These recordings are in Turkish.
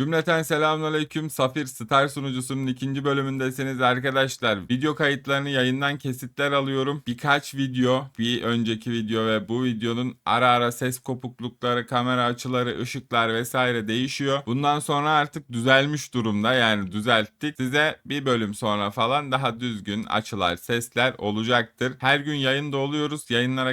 Cümleten selamünaleyküm. Safir Star sunucusunun ikinci bölümündesiniz arkadaşlar. Video kayıtlarını yayından kesitler alıyorum. Birkaç video, bir önceki video ve bu videonun ara ara ses kopuklukları, kamera açıları, ışıklar vesaire değişiyor. Bundan sonra artık düzelmiş durumda yani düzelttik. Size bir bölüm sonra falan daha düzgün açılar, sesler olacaktır. Her gün yayında oluyoruz. Yayınlara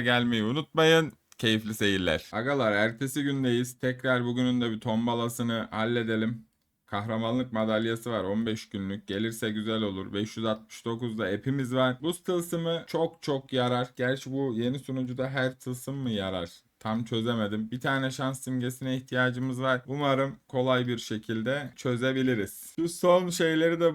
gelmeyi unutmayın. Keyifli seyirler. Agalar ertesi gündeyiz. Tekrar bugünün de bir tombalasını halledelim. Kahramanlık madalyası var 15 günlük. Gelirse güzel olur. 569'da epimiz var. Bu tılsımı çok çok yarar. Gerçi bu yeni sunucuda her tılsım mı yarar? Tam çözemedim. Bir tane şans simgesine ihtiyacımız var. Umarım kolay bir şekilde çözebiliriz. Şu son şeyleri de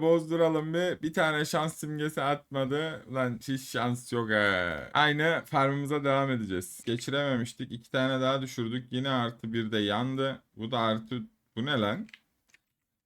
bozduralım bir. Bir tane şans simgesi atmadı. Lan hiç şans yok he. Aynı farmımıza devam edeceğiz. Geçirememiştik. İki tane daha düşürdük. Yine artı bir de yandı. Bu da artı... Bu ne lan?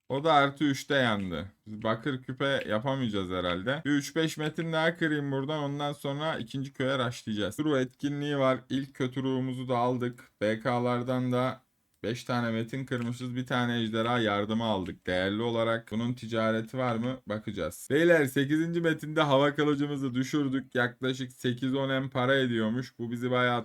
O da artı 3'te yandı. Biz bakır küpe yapamayacağız herhalde. Bir 3-5 metin daha kırayım buradan. Ondan sonra ikinci köye raşlayacağız. Turu etkinliği var. İlk kötü ruhumuzu da aldık. BK'lardan da 5 tane metin kırmışız. Bir tane ejderha yardımı aldık. Değerli olarak bunun ticareti var mı? Bakacağız. Beyler 8. metinde hava kılıcımızı düşürdük. Yaklaşık 8-10 em para ediyormuş. Bu bizi bayağı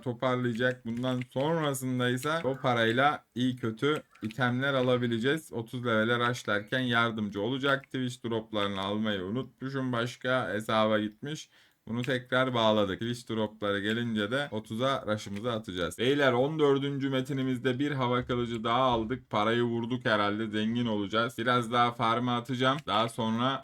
toparlayacak. Bundan sonrasında ise o parayla iyi kötü itemler alabileceğiz. 30 levele rushlarken yardımcı olacak. Twitch droplarını almayı unutmuşum. Başka hesaba gitmiş. Bunu tekrar bağladık. Twitch dropları gelince de 30'a rush'ımızı atacağız. Beyler 14. metinimizde bir hava kılıcı daha aldık. Parayı vurduk herhalde. Zengin olacağız. Biraz daha farm'a atacağım. Daha sonra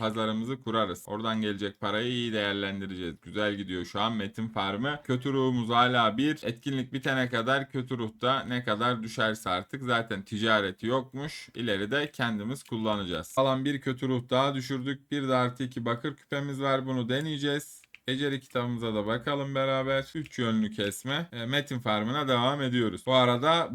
pazarımızı kurarız. Oradan gelecek parayı iyi değerlendireceğiz. Güzel gidiyor şu an metin farmı. Kötü ruhumuz hala bir. Etkinlik bitene kadar kötü ruhta ne kadar düşerse artık. Zaten ticareti yokmuş. İleride kendimiz kullanacağız. Falan bir kötü ruh daha düşürdük. Bir de artı iki bakır küpemiz var. Bunu deneyeceğiz. Beceri kitabımıza da bakalım beraber. 3 yönlü kesme. E, metin farmına devam ediyoruz. Bu arada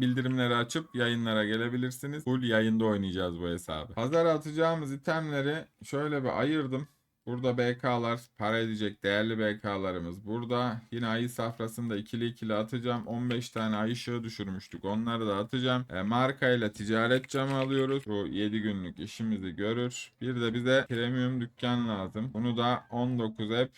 bildirimleri açıp yayınlara gelebilirsiniz. Full yayında oynayacağız bu hesabı. Pazara atacağımız itemleri şöyle bir ayırdım. Burada BK'lar para edecek değerli BK'larımız. Burada yine ayı safrasında ikili ikili atacağım. 15 tane ay ışığı düşürmüştük. Onları da atacağım. E, markayla ticaret camı alıyoruz. Bu 7 günlük işimizi görür. Bir de bize premium dükkan lazım. Bunu da 19 hep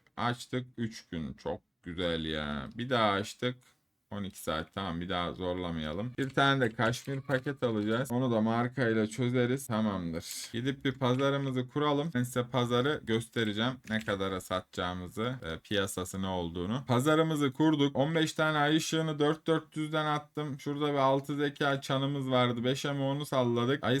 açtık 3 gün. Çok güzel ya. Bir daha açtık. 12 saat tamam bir daha zorlamayalım. Bir tane de kaşmir paket alacağız. Onu da markayla çözeriz. Tamamdır. Gidip bir pazarımızı kuralım. Ben size pazarı göstereceğim. Ne kadara satacağımızı, e, piyasası ne olduğunu. Pazarımızı kurduk. 15 tane ay ışığını 4400'den attım. Şurada bir 6 zeka çanımız vardı. 5'e onu salladık. Ayı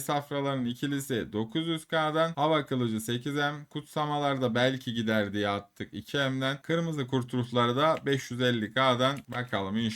safraların ikilisi 900k'dan. Hava kılıcı 8M. Kutsamalarda belki gider diye attık 2M'den. Kırmızı kurtuluşları da 550k'dan. Bakalım inşallah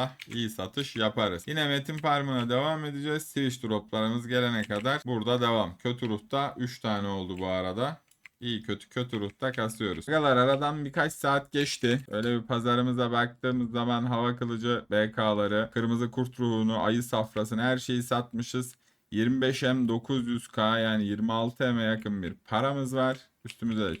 iyi satış yaparız. Yine metin farmına devam edeceğiz. Switch droplarımız gelene kadar burada devam. Kötü ruhta 3 tane oldu bu arada. İyi kötü kötü ruhta kasıyoruz. Arkadaşlar aradan birkaç saat geçti. Öyle bir pazarımıza baktığımız zaman hava kılıcı BK'ları, kırmızı kurt ruhunu, ayı safrasını her şeyi satmışız. 25M 900K yani 26M'e yakın bir paramız var. Üstümüze de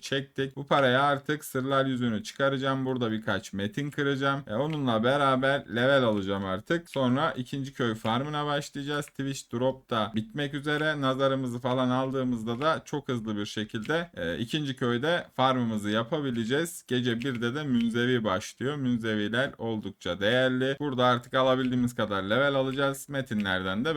çektik. Bu parayı artık sırlar yüzünü çıkaracağım. Burada birkaç metin kıracağım. E onunla beraber level alacağım artık. Sonra ikinci köy farmına başlayacağız. Twitch drop da bitmek üzere. Nazarımızı falan aldığımızda da çok hızlı bir şekilde e, ikinci köyde farmımızı yapabileceğiz. Gece 1'de de münzevi başlıyor. Münzeviler oldukça değerli. Burada artık alabildiğimiz kadar level alacağız. Metinlerden de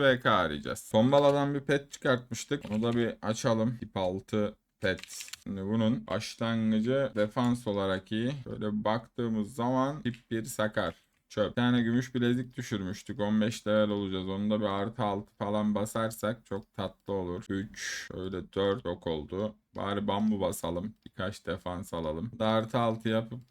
BK arayacağız. Tombaladan bir pet çıkartmıştık. Onu da bir açalım. Tip 6 pet. Şimdi bunun başlangıcı defans olarak iyi. Böyle baktığımız zaman tip 1 sakar. Çöp. Bir tane gümüş bilezik düşürmüştük. 15 level olacağız. Onu da bir artı 6 falan basarsak çok tatlı olur. 3, öyle 4 yok oldu. Bari bambu basalım. Birkaç defans alalım. Da artı 6 yapıp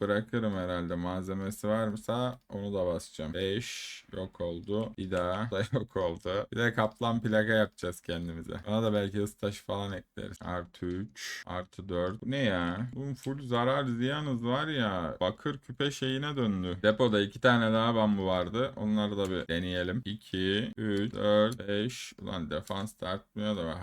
bırakırım herhalde. Malzemesi varsa onu da basacağım. 5 yok oldu. Bir daha da yok oldu. Bir de kaplan plaka yapacağız kendimize. Ona da belki hız taşı falan ekleriz. Artı 3. Artı 4. Bu ne ya? Bunun full zarar ziyanız var ya. Bakır küpe şeyine döndü. Depoda iki tane daha bambu vardı. Onları da bir deneyelim. 2, 3, 4, 5. Ulan defans da artmıyor da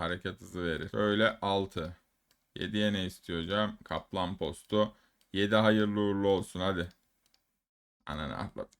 hareket hızı verir. Şöyle 6. 7'ye ne istiyor hocam? Kaplan postu. 7 hayırlı uğurlu olsun hadi. Ananı atlat.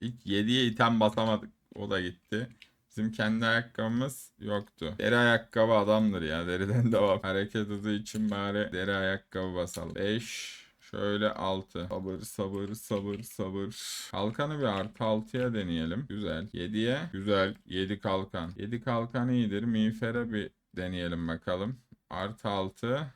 Hiç 7'ye item basamadık. O da gitti. Bizim kendi ayakkabımız yoktu. Deri ayakkabı adamdır ya. Deriden devam. Hareket hızı için bari deri ayakkabı basalım. 5 Şöyle 6. Sabır sabır sabır sabır. Kalkanı bir artı 6'ya deneyelim. Güzel. 7'ye. Güzel. 7 kalkan. 7 kalkan iyidir. Miğfere bir deneyelim bakalım. Artı 6.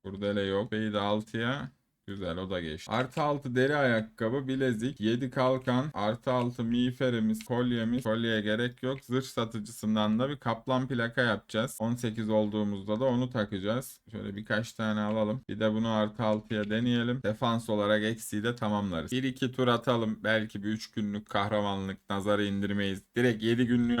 Kurdele yok. Beyi de 6'ya. Güzel o da geçti. Artı 6 deri ayakkabı, bilezik, 7 kalkan, artı 6 miğferimiz, kolyemiz. Kolyeye gerek yok. Zırh satıcısından da bir kaplan plaka yapacağız. 18 olduğumuzda da onu takacağız. Şöyle birkaç tane alalım. Bir de bunu artı 6'ya deneyelim. Defans olarak eksiği de tamamlarız. 1-2 tur atalım. Belki bir 3 günlük kahramanlık nazarı indirmeyiz. Direkt 7 günlüğü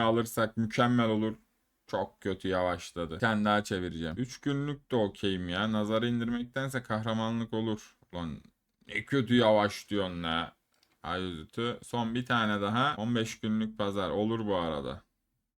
alırsak mükemmel olur. Çok kötü yavaşladı. Bir tane daha çevireceğim. 3 günlük de okeyim ya. Nazarı indirmektense kahramanlık olur. Ulan ne kötü yavaş diyorsun la. Ayüzütü. Son bir tane daha. 15 günlük pazar. Olur bu arada.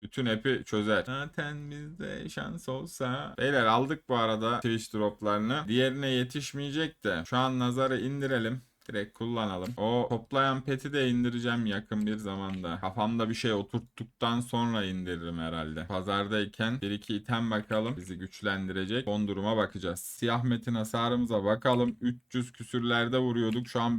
Bütün app'i çözer. Zaten bizde şans olsa. Beyler aldık bu arada Twitch droplarını. Diğerine yetişmeyecek de. Şu an nazarı indirelim. Direkt kullanalım. O toplayan peti de indireceğim yakın bir zamanda. Kafamda bir şey oturttuktan sonra indiririm herhalde. Pazardayken bir iki item bakalım. Bizi güçlendirecek. Son duruma bakacağız. Siyah metin hasarımıza bakalım. 300 küsürlerde vuruyorduk. Şu an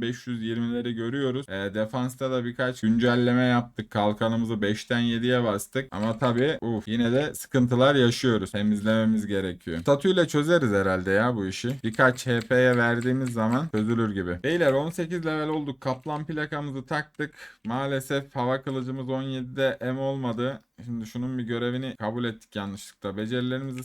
520'leri görüyoruz. E, defansta da birkaç güncelleme yaptık. Kalkanımızı 5'ten 7'ye bastık. Ama tabii uf, yine de sıkıntılar yaşıyoruz. Temizlememiz gerekiyor. Statüyle çözeriz herhalde ya bu işi. Birkaç HP'ye verdiğimiz zaman çözülür gibi. Beyler 18 level olduk. Kaplan plakamızı taktık. Maalesef hava kılıcımız 17'de M olmadı. Şimdi şunun bir görevini kabul ettik yanlışlıkla. Becerilerimizi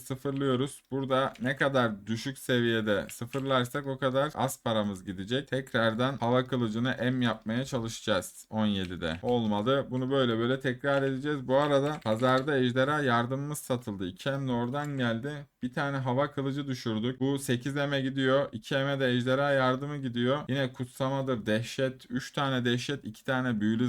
sıfırlıyoruz. Burada ne kadar düşük seviyede sıfırlarsak o kadar az paramız gidecek. Tekrardan hava kılıcını M yapmaya çalışacağız 17'de. Olmadı. Bunu böyle böyle tekrar edeceğiz. Bu arada pazarda ejderha yardımımız satıldı. 2 M oradan geldi. Bir tane hava kılıcı düşürdük. Bu 8 M'e gidiyor. 2 M'e de ejderha yardımı gidiyor. Yine kutsamadır, dehşet. 3 tane dehşet, 2 tane büyülü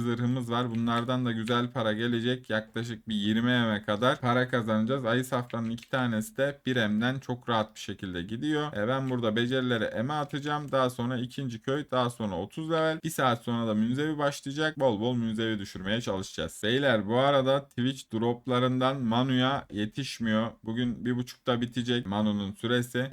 zırhımız var. Bunlardan da güzel para gelecek. Yaklaşık bir 20 M'e kadar para kazanacağız. Ayı safranın 2 tanesi de 1 M'den çok rahat bir şekilde gidiyor. E ben burada becerileri M'e atacağım. Daha sonra ikinci köy. Daha sonra 30 level. 1 saat sonra da münzevi başlayacak. Bol bol münzevi düşürmeye çalışacağız. Beyler bu arada Twitch droplarından Manu'ya yetişmiyor. Bugün bir buçukta bitecek Manu'nun süresi.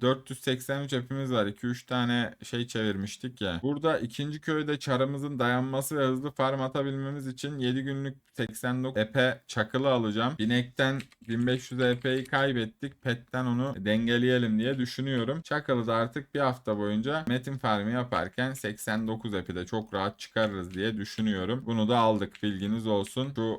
483 hepimiz var. 2-3 tane şey çevirmiştik ya. Burada ikinci köyde çarımızın dayanması ve hızlı farm atabilmemiz için 7 günlük 89 epe çakılı alacağım. Binekten 1500 EP'yi kaybettik. Pet'ten onu dengeleyelim diye düşünüyorum. Çakılı da artık bir hafta boyunca metin farmı yaparken 89 epi de çok rahat çıkarırız diye düşünüyorum. Bunu da aldık bilginiz olsun. Şu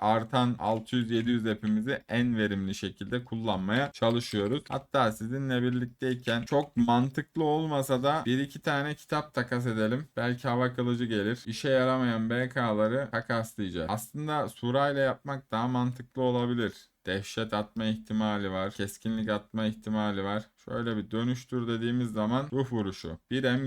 artan 600-700 epimizi en verimli şekilde kullanmaya çalışıyoruz. Hatta sizinle birlikteyken çok mantıklı olmasa da bir iki tane kitap takas edelim. Belki hava kılıcı gelir. İşe yaramayan BK'ları takaslayacağız. Aslında Sura ile yapmak daha mantıklı olabilir. Dehşet atma ihtimali var. Keskinlik atma ihtimali var. Şöyle bir dönüştür dediğimiz zaman ruh vuruşu. Bir em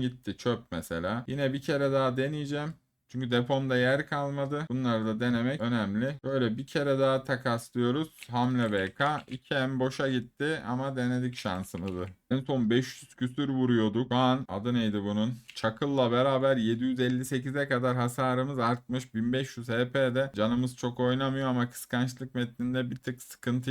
gitti çöp mesela. Yine bir kere daha deneyeceğim. Çünkü depomda yer kalmadı. Bunları da denemek önemli. Böyle bir kere daha takaslıyoruz. Hamle BK. 2M boşa gitti ama denedik şansımızı. En son 500 küsür vuruyorduk. Şu an adı neydi bunun? Çakıl'la beraber 758'e kadar hasarımız artmış. 1500 HP'de canımız çok oynamıyor ama kıskançlık metninde bir tık sıkıntı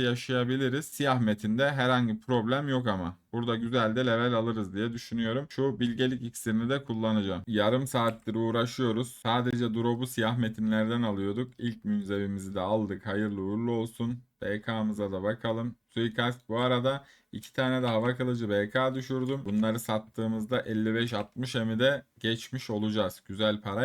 yaşayabiliriz. Siyah metinde herhangi problem yok ama. Burada güzel de level alırız diye düşünüyorum. Şu bilgelik iksirini de kullanacağım. Yarım saattir uğraşıyoruz. Sadece drop'u siyah metinlerden alıyorduk. İlk münzevimizi de aldık. Hayırlı uğurlu olsun. BK'mıza da bakalım. Suikast bu arada iki tane de hava kılıcı BK düşürdüm. Bunları sattığımızda 55-60 emi de geçmiş olacağız. Güzel para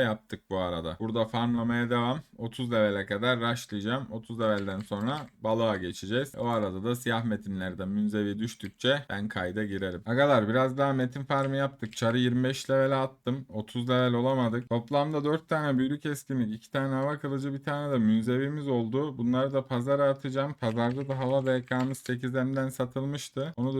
yaptık bu arada. Burada farmlamaya devam. 30 levele kadar rushlayacağım. 30 levelden sonra balığa geçeceğiz. O arada da siyah metinlerden münzevi düştükçe ben kayda girerim. Agalar biraz daha metin farmı yaptık. Çarı 25 levele attım. 30 level olamadık. Toplamda 4 tane büyülü keskinlik, 2 tane hava kılıcı, bir tane de münzevimiz oldu. Bunları da pazara atacağım. Satacağım. Pazarda da hava BK'mız 8M'den satılmıştı. Onu da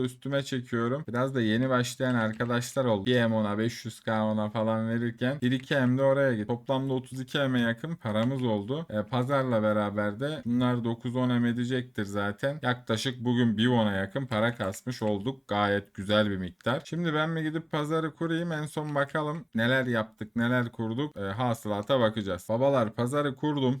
üstüme çekiyorum. Biraz da yeni başlayan arkadaşlar oldu. 1M ona 500k ona falan verirken 1-2M de oraya git. Toplamda 32M'e yakın paramız oldu. E, pazarla beraber de bunlar 9-10M edecektir zaten. Yaklaşık bugün 1 ona yakın para kasmış olduk. Gayet güzel bir miktar. Şimdi ben mi gidip pazarı kurayım en son bakalım neler yaptık neler kurduk. E, hasılata bakacağız. Babalar pazarı kurdum.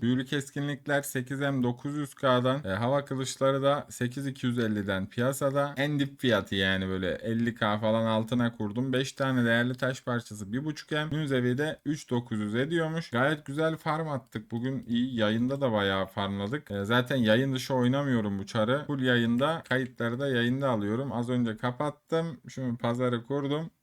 Büyülü keskinlikler 8M 900K'dan. E, hava kılıçları da 8250'den piyasada. En dip fiyatı yani böyle 50K falan altına kurdum. 5 tane değerli taş parçası 1.5M. Münzevi de 3900 ediyormuş. Gayet güzel farm attık. Bugün iyi yayında da bayağı farmladık. E, zaten yayın dışı oynamıyorum bu çarı. Full yayında kayıtları da yayında alıyorum. Az önce kapattım. Şimdi pazarı kurdum.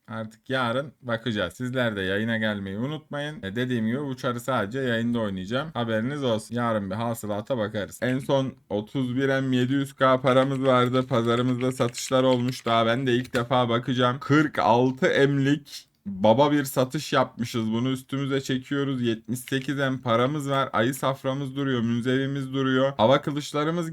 Artık yarın bakacağız. Sizler de yayına gelmeyi unutmayın. E dediğim gibi bu çarı sadece yayında oynayacağım. Haberiniz olsun. Yarın bir hasılata bakarız. En son 31M 700k paramız vardı. Pazarımızda satışlar olmuş. Daha ben de ilk defa bakacağım. 46M'lik Baba bir satış yapmışız. Bunu üstümüze çekiyoruz. 78'en paramız var. Ayı saframız duruyor. Münzevimiz duruyor. Hava kılıçlarımız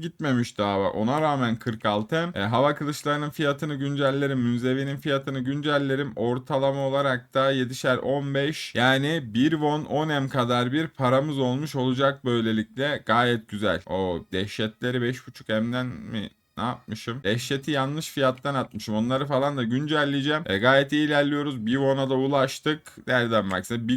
gitmemiş daha. Ona rağmen 46 em. E, hava kılıçlarının fiyatını güncellerim. Münzevinin fiyatını güncellerim. Ortalama olarak da 7'şer 15. Yani 1 won 10 em kadar bir paramız olmuş olacak böylelikle. Gayet güzel. O dehşetleri 5.5 emden mi ne yapmışım? Dehşeti yanlış fiyattan atmışım. Onları falan da güncelleyeceğim. E, gayet iyi ilerliyoruz. Bir won'a da ulaştık. Nereden baksa bir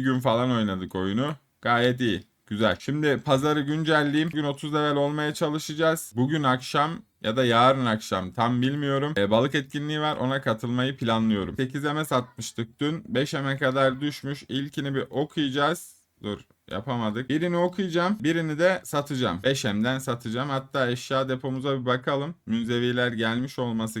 gün falan oynadık oyunu. Gayet iyi. Güzel. Şimdi pazarı güncelleyeyim. Bugün 30 level olmaya çalışacağız. Bugün akşam ya da yarın akşam tam bilmiyorum. E, balık etkinliği var ona katılmayı planlıyorum. 8'eme satmıştık dün. 5'eme kadar düşmüş. İlkini bir okuyacağız. Dur yapamadık. Birini okuyacağım. Birini de satacağım. 5M'den satacağım. Hatta eşya depomuza bir bakalım. Münzeviler gelmiş olması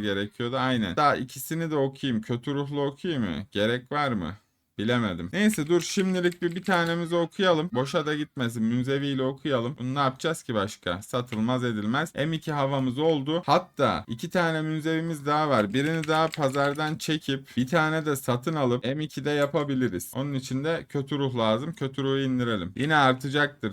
gerekiyordu. Aynen. Daha ikisini de okuyayım. Kötü ruhlu okuyayım mı? Gerek var mı? Bilemedim. Neyse dur şimdilik bir, bir tanemizi okuyalım. Boşa da gitmesin. Münzevi ile okuyalım. Bunu ne yapacağız ki başka? Satılmaz edilmez. M2 havamız oldu. Hatta iki tane münzevimiz daha var. Birini daha pazardan çekip bir tane de satın alıp M2'de yapabiliriz. Onun için de kötü ruh lazım. Kötü ruhu indirelim. Yine artacaktır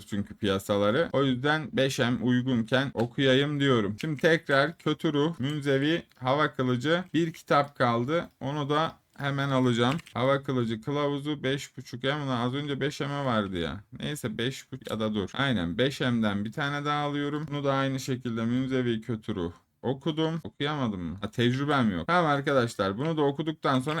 çünkü piyasaları. O yüzden 5M uygunken okuyayım diyorum. Şimdi tekrar kötü ruh, münzevi, hava kılıcı bir kitap kaldı. Onu da Hemen alacağım. Hava kılıcı kılavuzu 5.5M. Ulan az önce 5M vardı ya. Neyse 5.5 ya da dur. Aynen 5M'den bir tane daha alıyorum. Bunu da aynı şekilde münzevi kötü ruh. Okudum. Okuyamadım mı? Ha, tecrübem yok. Tamam arkadaşlar bunu da okuduktan sonra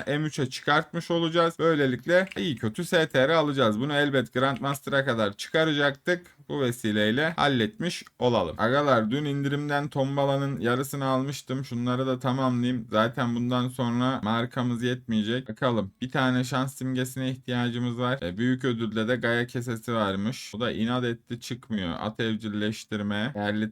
M3'e çıkartmış olacağız. Böylelikle iyi kötü STR alacağız. Bunu elbet Grandmaster'a kadar çıkaracaktık. Bu vesileyle halletmiş olalım. Agalar dün indirimden tombalanın yarısını almıştım. Şunları da tamamlayayım. Zaten bundan sonra markamız yetmeyecek. Bakalım. Bir tane şans simgesine ihtiyacımız var. E, büyük ödülde de Gaya kesesi varmış. Bu da inat etti çıkmıyor. At evcilleştirme. Yerli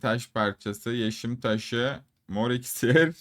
taş parçası. Yeşim taşı. Mor iksir.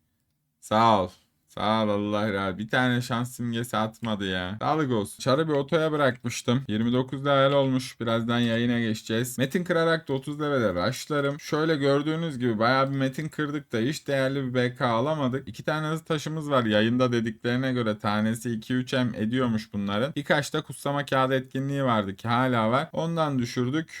Sağ ol. Sağ ol Allah razı Bir tane şans simgesi atmadı ya. Sağlık olsun. Çarı bir otoya bırakmıştım. 29 level olmuş. Birazdan yayına geçeceğiz. Metin kırarak da 30 level'e rushlarım. Şöyle gördüğünüz gibi bayağı bir metin kırdık da hiç değerli bir BK alamadık. İki tane hızlı taşımız var. Yayında dediklerine göre tanesi 2-3M ediyormuş bunların. Birkaç da kutsama kağıdı etkinliği vardı ki hala var. Ondan düşürdük.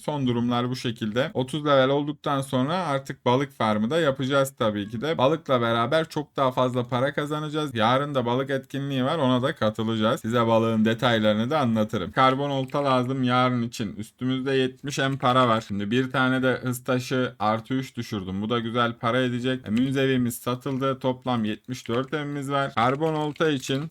Son durumlar bu şekilde. 30 level olduktan sonra artık balık farmı da yapacağız tabii ki de. Balıkla beraber çok daha fazla para kazanacağız. Yarın da balık etkinliği var ona da katılacağız. Size balığın detaylarını da anlatırım. Karbon olta lazım yarın için. Üstümüzde 70 em para var. Şimdi bir tane de hız taşı artı 3 düşürdüm. Bu da güzel para edecek. E, münzevimiz satıldı. Toplam 74 emimiz var. Karbon olta için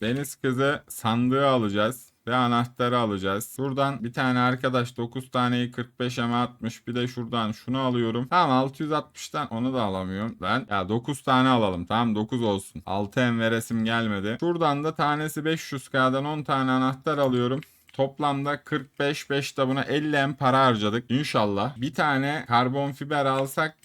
deniz kızı sandığı alacağız ve anahtarı alacağız. Buradan bir tane arkadaş 9 taneyi 45 eme atmış. Bir de şuradan şunu alıyorum. Tamam 660'tan onu da alamıyorum. Ben ya 9 tane alalım. Tamam 9 olsun. 6 em veresim gelmedi. Şuradan da tanesi 500k'dan 10 tane anahtar alıyorum. Toplamda 45 5 de buna 50 em para harcadık. İnşallah bir tane karbon fiber alsak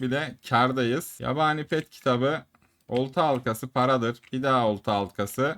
bile kardayız. Yabani pet kitabı olta halkası paradır. Bir daha olta halkası.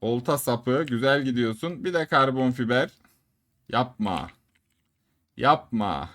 Olta sapı güzel gidiyorsun. Bir de karbon fiber. Yapma. Yapma.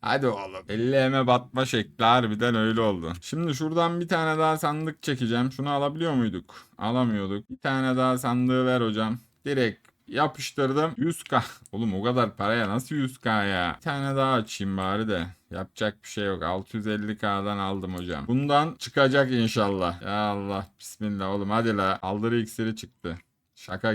Hadi oğlum. 50 eme batma şekli harbiden öyle oldu. Şimdi şuradan bir tane daha sandık çekeceğim. Şunu alabiliyor muyduk? Alamıyorduk. Bir tane daha sandığı ver hocam. Direkt yapıştırdım. 100k. Oğlum o kadar paraya nasıl 100k ya? Bir tane daha açayım bari de. Yapacak bir şey yok. 650k'dan aldım hocam. Bundan çıkacak inşallah. Ya Allah. Bismillah oğlum hadi la. Aldırı iksiri çıktı. Şaka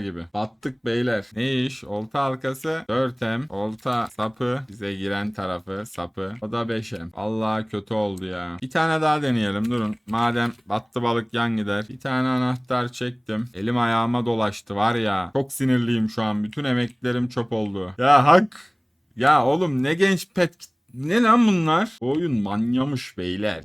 gibi. Battık beyler. Ne iş? Olta halkası 4M. Olta sapı. Bize giren tarafı sapı. O da 5M. Allah kötü oldu ya. Bir tane daha deneyelim. Durun. Madem battı balık yan gider. Bir tane anahtar çektim. Elim ayağıma dolaştı var ya. Çok sinirliyim şu an. Bütün emeklerim çöp oldu. Ya hak. Ya oğlum ne genç pet ne lan bunlar? Bu oyun manyamış beyler.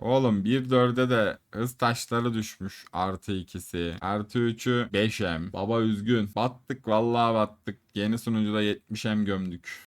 Oğlum 1.4'e de hız taşları düşmüş. Artı ikisi. Artı 3'ü 5M. Baba üzgün. Battık vallahi battık. Yeni sunucuda 70M gömdük.